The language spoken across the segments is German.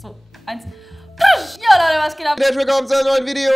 So, eins. Ja, Leute, was geht ab? Herzlich willkommen zu einem neuen Video.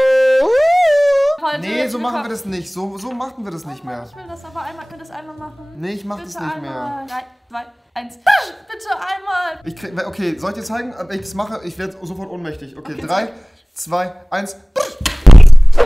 Heute Nee, so machen wir das nicht. So, so machen wir das nicht mehr. Ich will das aber einmal, könnt ihr das einmal machen? Nee, ich mach Bitte das nicht einmal. mehr. Drei, zwei, eins. Bitte einmal. Ich krieg, okay, soll ich dir zeigen, ob ich das mache? Ich werde sofort ohnmächtig. Okay, Okay, drei, zwei, eins.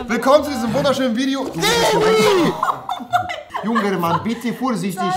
Willkommen zu diesem wunderschönen Video. Junge Mann, bitte vorsichtig.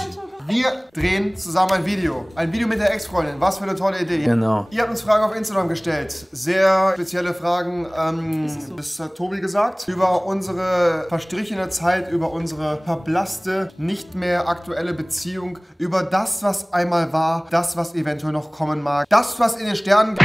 Wir drehen zusammen ein Video. Ein Video mit der Ex-Freundin. Was für eine tolle Idee. Genau. Ihr habt uns Fragen auf Instagram gestellt. Sehr spezielle Fragen. Ähm, so? Das hat Tobi gesagt. Über unsere verstrichene Zeit, über unsere verblasste, nicht mehr aktuelle Beziehung, über das, was einmal war, das, was eventuell noch kommen mag, das, was in den Sternen.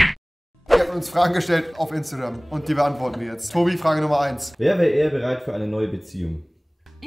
Ihr habt uns Fragen gestellt auf Instagram und die beantworten wir jetzt. Tobi, Frage Nummer 1. Wer wäre eher bereit für eine neue Beziehung?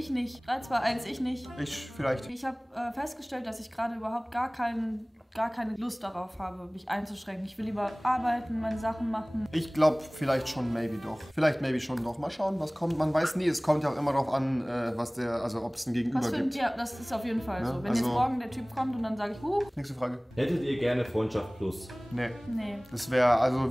Ich nicht. 3, 2, 1, ich nicht. Ich vielleicht. Ich habe äh, festgestellt, dass ich gerade überhaupt gar, keinen, gar keine Lust darauf habe, mich einzuschränken. Ich will lieber arbeiten, meine Sachen machen. Ich glaube vielleicht schon, maybe doch. Vielleicht maybe schon doch. Mal schauen, was kommt. Man weiß nie. Es kommt ja auch immer darauf an, äh, was der, also ob es ein Gegenüber Was für gibt. ja, das ist auf jeden Fall Ja, so. Wenn also- jetzt morgen der Typ kommt und dann sage ich, huch, Nächste Frage. Hättet ihr gerne Freundschaft plus? Nee. nee. Das wäre also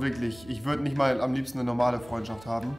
wirklich, ich würde nicht mal am liebsten eine normale Freundschaft haben.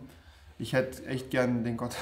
Ich hätte echt gern den Gott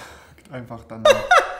einfach dann.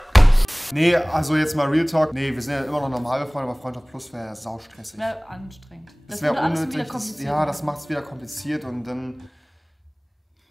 nee, also jetzt mal Real Talk. Nee, wir sind ja immer noch normale Freunde, aber Freundschaft Plus wäre saustressig. Wäre anstrengend. Das wäre alles wieder unnötig. Das, kompliziert ja, das macht es wieder kompliziert und dann.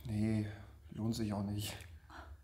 Nee, lohnt sich auch nicht.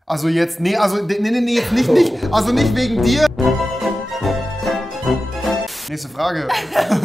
Also jetzt, nee, also, nee, nee, nee, jetzt nicht, nicht, also nicht wegen dir. Nächste Frage.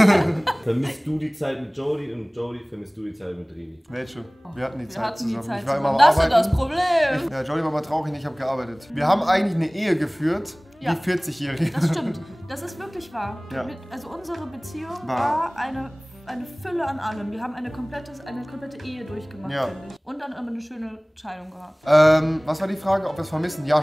Vermisst du die Zeit mit Jodie und Jodie vermisst du die Zeit mit Revi? Welche? Wir hatten die Wir Zeit hatten die zusammen. Zeit ich war immer zusammen. am Das ist das Problem. Ja, Jolly war mal traurig, ich habe gearbeitet. Wir haben eigentlich eine Ehe geführt, Ja. wie 40-Jährige. Das stimmt. Das ist wirklich wahr. Ja. Also unsere Beziehung Wahr. war eine, eine Fülle an allem. Wir haben eine komplette, eine komplette Ehe durchgemacht, Ja. finde ich. Und dann immer eine schöne Scheidung gehabt. Ähm, was war die Frage, ob wir es vermissen? Ja,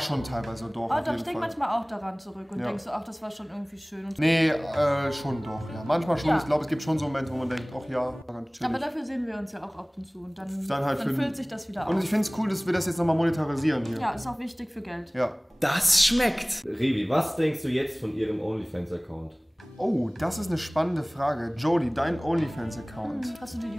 schon teilweise, doch. Aber auf doch, jeden ich denke manchmal auch daran zurück und Ja. denkst so, ach, das war schon irgendwie schön. Und Nee, äh, schon doch, ja. Manchmal schon. Ja. Ich glaube, es gibt schon so Momente, wo man denkt, ach ja, war ganz chillig. aber dafür sehen wir uns ja auch ab und zu und dann, Dann halt für- füllt sich das wieder Und auf. ich finde es cool, dass wir das jetzt nochmal monetarisieren hier. Ja, ist auch wichtig für Geld. Ja. Das schmeckt. Revi, was denkst du jetzt von ihrem OnlyFans-Account? Oh, das ist eine spannende Frage. Jody, dein OnlyFans-Account. Hast du dir die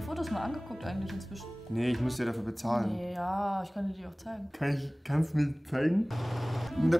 Fotos mal angeguckt eigentlich inzwischen? Nee, ich muss dir dafür bezahlen. Nee, ja, ich kann dir die auch zeigen. Kann ich, kannst du mir zeigen?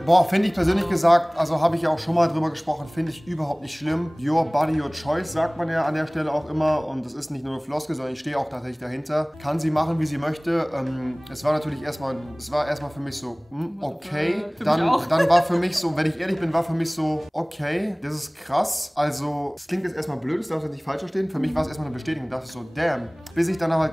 Boah, finde ich persönlich gesagt, also habe ich ja auch schon mal drüber gesprochen, finde ich überhaupt nicht schlimm. Your body, your choice, sagt man ja an der Stelle auch immer. Und das ist nicht nur eine Floskel, sondern ich stehe auch tatsächlich dahinter. Kann sie machen, wie sie möchte. Ähm, es war natürlich erstmal, es war erstmal für mich so, hm, okay. Dann, dann war für mich so, wenn ich ehrlich bin, war für mich so, okay, das ist krass. Also, es klingt jetzt erstmal blöd, das darf jetzt nicht falsch verstehen. Für mich war es erstmal eine Bestätigung, dachte ich so, damn. Bis ich dann halt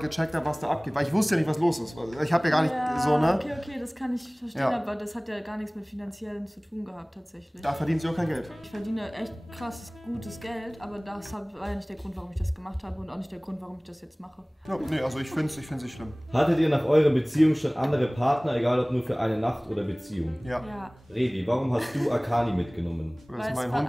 gecheckt habe, was da abgeht. Weil ich wusste ja nicht, was los ist. Ich habe ja gar nicht so, ne? Okay, okay, das kann ich verstehen, Ja. aber das hat ja gar nichts mit finanziellen zu tun gehabt tatsächlich. Da verdient sie auch kein Geld. Ich verdiene echt krasses, gutes Geld, aber das war ja nicht der Grund, warum ich das gemacht habe und auch nicht der Grund, warum ich das jetzt mache. Ja, nee, also ich finde es ich find's nicht schlimm. Hattet ihr nach eurer Beziehung schon andere Partner, egal ob nur für eine Nacht oder Beziehung? Ja, Ja, Revi, warum hast du Akani mitgenommen? weil es von Hund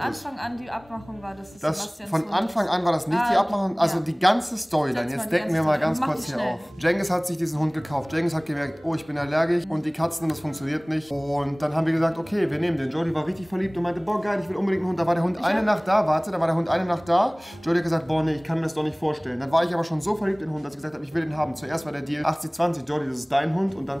ist. Anfang an die Abmachung war, dass es Das, Sebastians von Anfang an war das nicht Ah, die Abmachung, also ja. die ganze Storyline. Jetzt decken wir mal Story. ganz kurz hier schnell. auf. Jengis hat sich diesen Hund gekauft. Jengis hat gemerkt, oh, ich bin allergisch und die Katzen, das funktioniert nicht. Und dann haben wir gesagt, okay, wir nehmen den. Jody war richtig verliebt und meinte, boah, geil, ich will unbedingt einen Hund. Da war der Hund eine hab- Nacht da, warte, da war der Hund eine Nacht da. Jody hat gesagt, boah, nee, ich kann mir das doch nicht vorstellen. Dann war ich aber schon so verliebt in den Hund, dass ich gesagt habe, ich will den haben. Zuerst war der Deal 80-20, Jody, das ist dein Hund und dann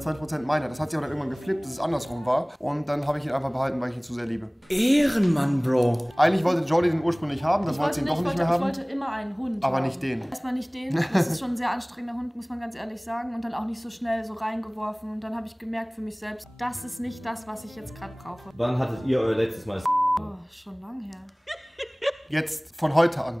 20% meiner. Das hat sich aber dann irgendwann geflippt, dass es andersrum war. Und dann habe ich ihn einfach behalten, weil ich ihn zu sehr liebe. Ehrenmann, Bro. Eigentlich wollte Jody den ursprünglich haben, dann Ich wollte sie ihn doch nicht wollte, mehr haben. Ich wollte immer einen Hund. Aber haben. nicht den. Erstmal nicht den. Das ist schon ein sehr anstrengender Hund, muss man ganz ehrlich sagen. Und dann auch nicht so schnell so reingeworfen. Und dann habe ich gemerkt für mich selbst, das ist nicht das, was ich jetzt gerade brauche. Wann hattet ihr euer letztes Mal Oh, schon lang her. Jetzt von heute an,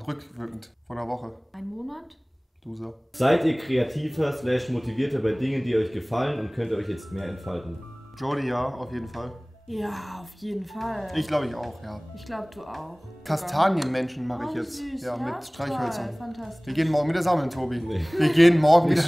rückwirkend, von der Woche. Ein Monat? Du so. Seid ihr kreativer slash motivierter bei Dingen, die euch gefallen und könnt ihr euch jetzt mehr entfalten? Jody ja, auf jeden Fall. Ja, auf jeden Fall. Ich glaube ich auch, ja. Ich glaube, du auch. Kastanienmenschen mache ich Oh, jetzt. süß. Ja, mit Streichhölzern. Fantastisch. Wir gehen morgen wieder sammeln, Tobi. Nee. Wir gehen morgen wieder.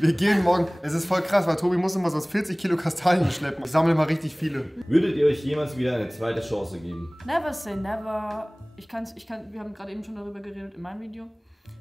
Wir gehen morgen. Es ist voll krass, weil Tobi muss immer so 40 Kilo Kastanien schleppen. Ich sammle immer richtig viele. Würdet ihr euch jemals wieder eine zweite Chance geben? Never say never. Ich kann's, ich kann, wir haben gerade eben schon darüber geredet in meinem Video.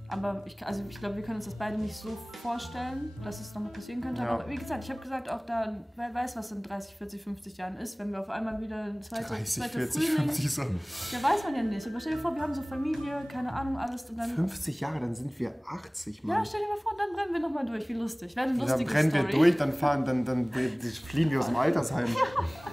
Aber ich, also ich glaube, wir können uns das beide nicht so vorstellen, dass es nochmal passieren könnte. Ja. Aber wie gesagt, ich habe gesagt, auch da, wer weiß, was in 30, 40, 50 Jahren ist, wenn wir auf einmal wieder ein zweiter, 30, zweiter 40, Frühling. 50 so. Ja, weiß man ja nicht. Aber stell dir vor, wir haben so Familie, keine Ahnung, alles. Und dann, 50 Jahre, dann sind wir 80, Mann. ja, stell dir mal vor, dann brennen wir nochmal durch. Wie lustig. Wäre eine dann lustige brennen Story. wir durch, dann fahren, dann, dann fliehen wir aus dem Altersheim. Machen.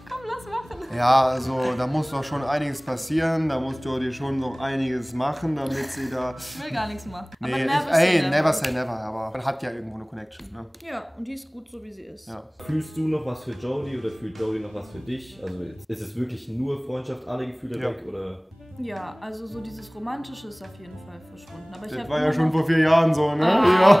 Ja, also da muss doch schon einiges passieren, da musst du dir schon noch einiges machen, damit sie da. Ich will gar nichts machen. Nee, aber ich, never ey, say never say never, aber man hat ja irgendwo eine Connection, ne? Ja, und die ist gut so, wie sie ist. Ja. Fühlst du noch was für Jodie oder fühlt Jodie noch was für dich? Also ist es wirklich nur Freundschaft, alle Gefühle Ja. weg oder? Ja, also so dieses Romantische ist auf jeden Fall verschwunden. Aber ich Das war ja schon vor vier Jahren so, ne? Ah,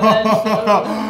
Mensch,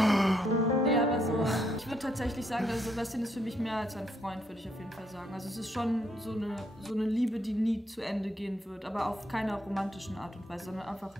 tatsächlich sagen, also Sebastian ist für mich mehr als ein Freund, würde ich auf jeden Fall sagen. Also es ist schon so eine, so eine Liebe, die nie zu Ende gehen wird, aber auf keiner romantischen Art und Weise, sondern einfach,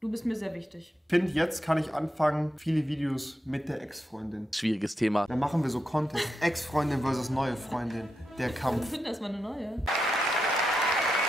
du bist mir sehr wichtig. Ich finde, jetzt kann ich anfangen, viele Videos mit der Ex-Freundin. Schwieriges Thema. Dann machen wir so Content. Ex-Freundin versus neue Freundin. Der Ich Kampf. finde erstmal eine neue.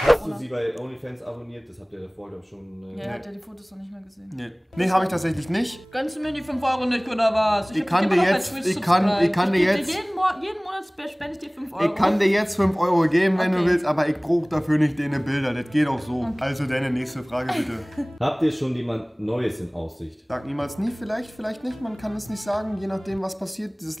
Hast du sie bei OnlyFans abonniert? Das habt ihr davor, glaube ich, schon. Äh, Ja, er hat ja die Fotos noch nicht mehr gesehen. Nee, nee habe ich tatsächlich nicht. Gönnst du mir die 5 Euro nicht, oder was? Ich hab kann dir jetzt- ich kann- ich kann dir jetzt- jeden, Mo jeden Monat spende ich dir 5 Euro. Ich kann dir jetzt 5 Euro geben, wenn du Okay. willst, aber ich brauche dafür nicht deine Bilder. Das geht auch so. Also deine nächste Frage bitte. Habt ihr schon jemand Neues in Aussicht? Sag niemals nie, vielleicht, vielleicht nicht. Man kann es nicht sagen, je nachdem, was passiert. Dieses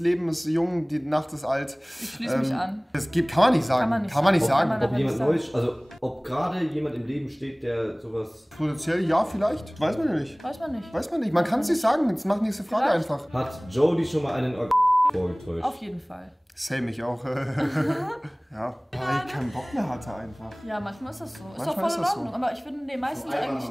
Leben ist jung, die Nacht ist alt. Ich schließe mich an. Das gibt, kann man nicht sagen. Kann man nicht Kann man nicht sagen. Ob aber jemand. Neues, also ob gerade jemand im Leben steht, der sowas. Potenziell ja, vielleicht. Weiß man ja nicht. Weiß man nicht. Weiß man nicht. Man kann es nicht sagen. Jetzt mach nächste Frage Vielleicht. einfach. Hat Jodie schon mal einen Org vorgetäuscht? Auf jeden Fall. Same mich auch. ja. Weil ich keinen Bock mehr hatte einfach. Ja, manchmal ist das so. Ist Manchmal doch voll ist in das so. Ordnung. Aber ich finde, nee, meistens So eigentlich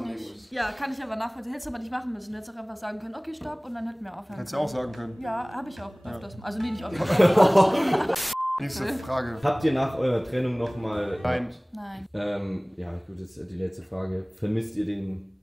nicht. Ist. Ja, kann ich aber nachvollziehen. Hättest du aber nicht machen müssen. Du hättest auch einfach sagen können, okay, stopp, und dann hätten wir aufhören Hättest du auch sagen können. Ja, habe ich auch öfters. Also nee, nicht öfters. Nächste Frage. Habt ihr nach eurer Trennung nochmal. Nein. Nein. Ähm, ja, gut, das ist die letzte Frage. Vermisst ihr den.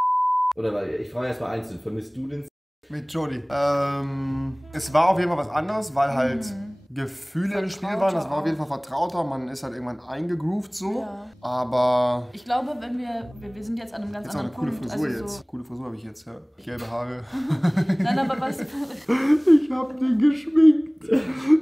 Oder weil ich frage erstmal einzeln, vermisst du den? Mit Jodie. Ähm, es war auf jeden Fall was anderes, weil halt Gefühle im Spiel waren. Das war auf jeden Fall vertrauter. Man ist halt irgendwann eingegroovt so. Ja. Aber Ich glaube, wenn wir, wir, wir sind jetzt an einem ganz jetzt anderen coole Punkt. Frisur also jetzt. So, Coole Frisur habe ich jetzt, ja. Gelbe Haare. nein, aber du, Ich hab den geschminkt.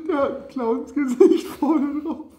Der hat ein Clowns-Gesicht vorne drauf.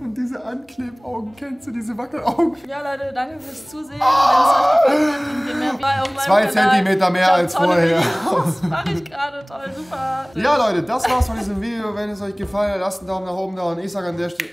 Und diese Anklebaugen, kennst du diese Wackelaugen? ja Leute, danke fürs Zusehen. Wenn es euch gefallen hat und ihr mehr bei auf Zwei Zentimeter mehr hab als vorher. Videos. Mach ich gerade, toll, super. Ja, Leute, das war's von diesem Video. Wenn es euch gefallen hat, lasst einen Daumen nach oben da. Und ich sage an der Stelle.